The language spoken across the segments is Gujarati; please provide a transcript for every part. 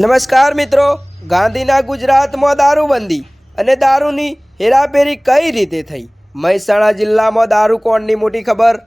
નમસ્કાર મિત્રો, ગાંધીના ગુજરાતમાં દારૂબંધી અને દારૂની હેરાફેરી કઈ રીતે થઈ? મહેસાણા જિલ્લામાં દારૂ કોણની મોટી ખબર?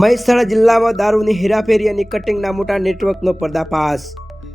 મહેસાણા જિલ્લામાં દારૂની હેરાફેરી અને કટિંગના મોટા નેટવર્કનો પર્દાફાશ.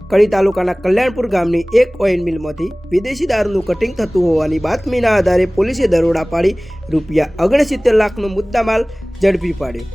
કડી તાલુકાના કલ્યાણપુર ગામની એક ઓઇલ મિલમાંથી વિદેશી દારૂનું કટિંગ થતું હોવાની બાતમીના આધારે પોલીસે દરોડા પાડી રૂપિયા ઓગણસિત્તેર લાખનો મુદ્દામાલ ઝડપી પાડ્યો.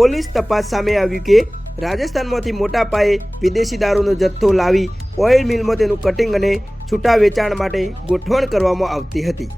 પોલીસ તપાસ સામે આવ્યું કે રાજસ્થાનમાંથી મોટા પાયે વિદેશી દારૂનો જથ્થો લાવી ઓઇલ મિલમાં તેનું કટિંગ અને છૂટા વેચાણ માટે ગોઠવણ કરવામાં આવતી હતી.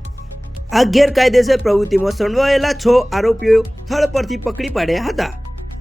આ ગેરકાયદેસર પ્રવૃત્તિમાં સંડવાયેલા છ આરોપીઓ સ્થળ પરથી પકડી પાડ્યા હતા.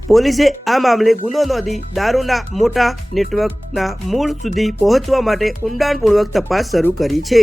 પોલીસે આ મામલે ગુનો નોંધી દારૂના મોટા નેટવર્કના મૂળ સુધી પહોંચવા માટે ઊંડાણપૂર્વક તપાસ શરૂ કરી છે.